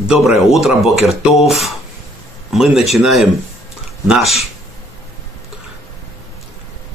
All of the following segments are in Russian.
Доброе утро, Бокертов. Мы начинаем наш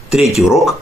третий урок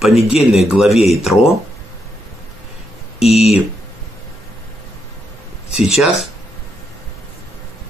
понедельной главе Итро. И сейчас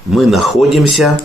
мы находимся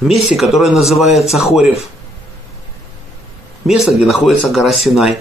в месте, которое называется Хорев. Место, где находится гора Синай.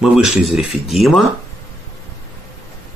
Мы вышли из Рефидима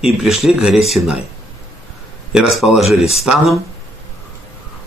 и пришли к горе Синай. И расположились станом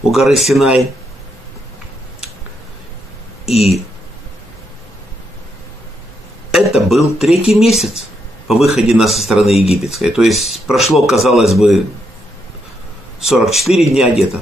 у горы Синай. И это был третий месяц по выходе нас со стороны египетской. То есть прошло, казалось бы, 44 дня где-то.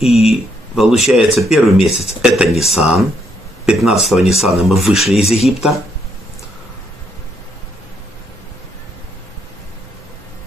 И получается первый месяц это Нисан. 15-го Нисана мы вышли из Египта.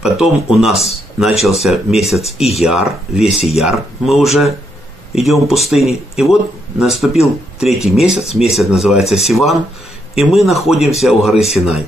Потом у нас начался месяц Ияр, весь Ияр мы уже идем в пустыне. И вот наступил третий месяц, месяц называется Сиван, и мы находимся у горы Синай.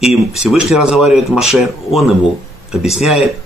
И Всевышний разговаривает Маше, он ему объясняет,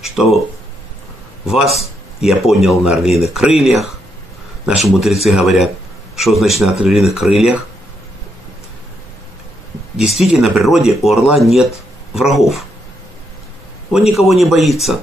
что вас я понял на орлиных крыльях. Наши мудрецы говорят, что значит на орлиных крыльях. Действительно, в природе у орла нет врагов. Он никого не боится,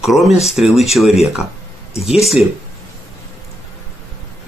кроме стрелы человека. Если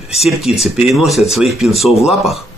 все птицы переносят своих птенцов в лапах,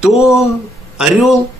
то орел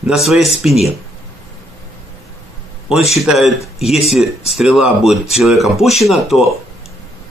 на своей спине. Он считает, если стрела будет человеком пущена, то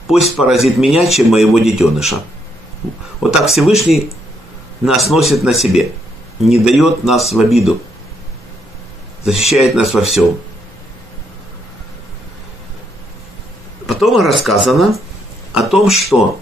пусть поразит меня, чем моего детеныша. Вот так Всевышний нас носит на себе – не дает нас в обиду, защищает нас во всем. Потом рассказано о том, что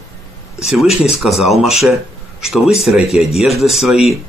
Всевышний сказал Маше, что вы стирайте одежды свои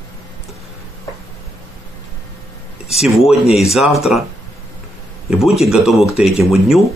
сегодня и завтра, и будьте готовы к третьему дню,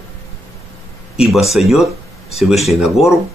ибо сойдет Всевышний на гору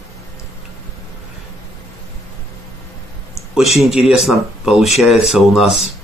очень интересно получается у нас,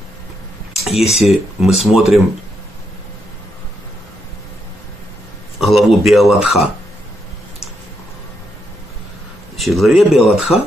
если мы смотрим главу Биалатха. Значит, в главе Биалатха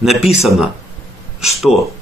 написано, что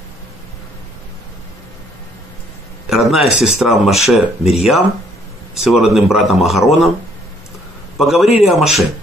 родная сестра Маше Мирьям с его родным братом Агароном поговорили о Маше.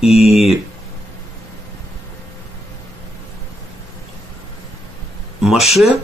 И Маше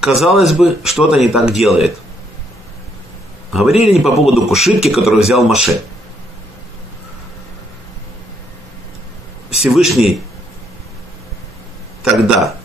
казалось бы, что-то не так делает. Говорили не по поводу кушитки, которую взял Маше. Всевышний тогда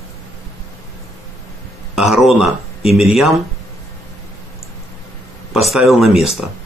Аарона и Мирьям поставил на место –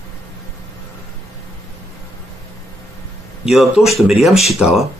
Дело в том, что Мирьям считала,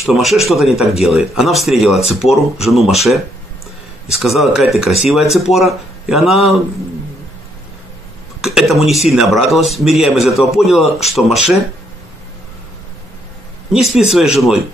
что Маше что-то не так делает. Она встретила Цепору, жену Маше, и сказала, какая ты красивая Цепора, и она к этому не сильно обрадовалась. Мирьям из этого поняла, что Маше не спит своей женой.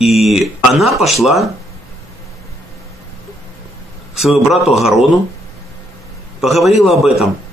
И она пошла к своему брату Агарону, поговорила об этом –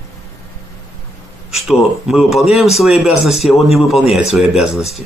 что мы выполняем свои обязанности, а он не выполняет свои обязанности.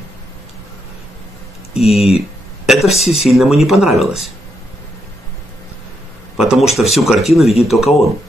И это все сильно ему не понравилось. Потому что всю картину видит только он.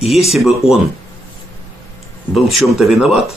если бы он был в чем-то виноват,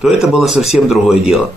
то это было совсем другое дело.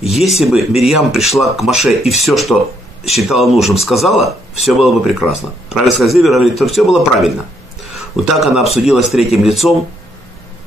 Если бы Мирьям пришла к Маше и все, что считала нужным, сказала, все было бы прекрасно. Равис Хазливер говорит, что все было правильно. Вот так она обсудила с третьим лицом,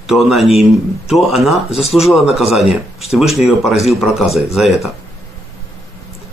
то она, не, то она заслужила наказание. Всевышний ее поразил проказой за это.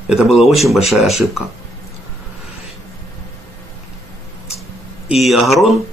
Это была очень большая ошибка. И Агарон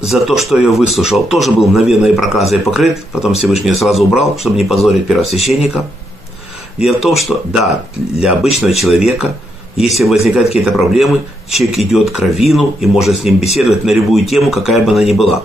за то, что ее выслушал, тоже был мгновенной проказой покрыт. Потом Всевышний ее сразу убрал, чтобы не позорить первосвященника. Дело в том, что, да, для обычного человека, если возникают какие-то проблемы, человек идет к раввину и может с ним беседовать на любую тему, какая бы она ни была.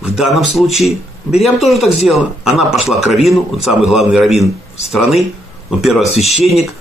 В данном случае Мирьям тоже так сделала. Она пошла к раввину, он самый главный раввин страны, он первосвященник,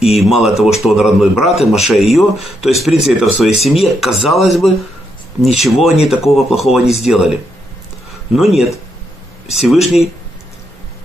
и мало того, что он родной брат, и Маше ее, то есть, в принципе, это в своей семье, казалось бы, ничего они такого плохого не сделали. Но нет, Всевышний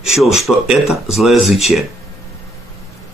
счел, что это злоязычие.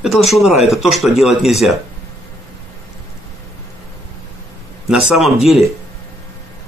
Это лошонара, это то, что делать нельзя. На самом деле,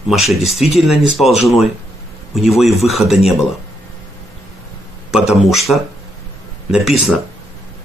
Маше действительно не спал с женой, у него и выхода не было. Потому что написано,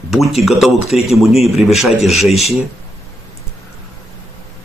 будьте готовы к третьему дню, не приближайтесь к женщине.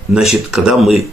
Значит, когда мы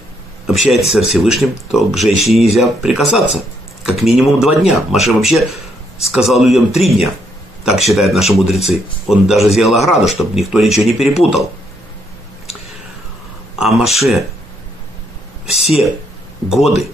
общаемся со Всевышним, то к женщине нельзя прикасаться. Как минимум два дня. Маша вообще сказал людям три дня. Так считают наши мудрецы. Он даже сделал ограду, чтобы никто ничего не перепутал. А Маше все годы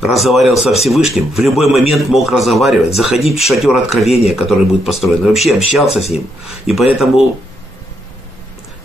разговаривал со Всевышним, в любой момент мог разговаривать, заходить в шатер откровения, который будет построен, вообще общался с ним. И поэтому,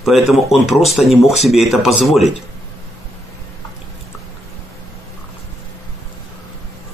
поэтому он просто не мог себе это позволить.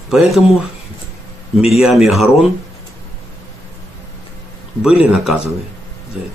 Поэтому Мирьям и Агарон были наказаны за это.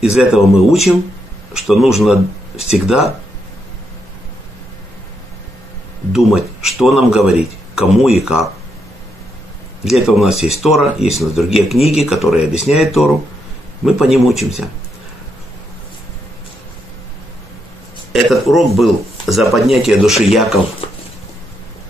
Из этого мы учим, что нужно всегда думать, что нам говорить, кому и как. Для этого у нас есть Тора, есть у нас другие книги, которые объясняют Тору. Мы по ним учимся. Этот урок был за поднятие души Яков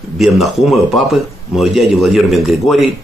бен Нахума, его папы, мой дядя Владимир бен Григорий,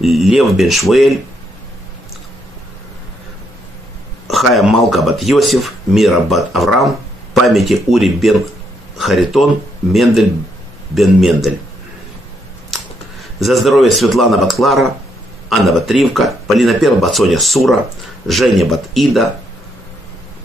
Лев бен Швуэль, Хая Малка бат Йосиф, Мира бат Авраам, памяти Ури бен Харитон, Мендель бен Мендель. За здоровье Светлана бат Клара, Анна бат Ривка, Полина Перл бат Соня Сура, Женя бат Ида,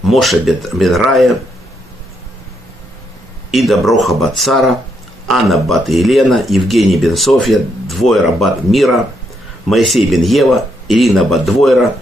Моша бен Рая, Ида Броха бат Сара, Анна бат Елена, Евгений бен Софья, Двойра бат Мира, Моисей бен Ева, Ирина бат Двойра,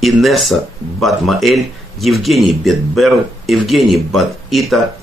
Инесса бат Маэль, Евгений бет Берл, Евгений бат Ита,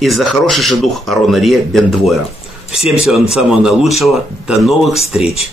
и за хороший же дух Арона Ре бен Двойра. Всем всего самого наилучшего. До новых встреч!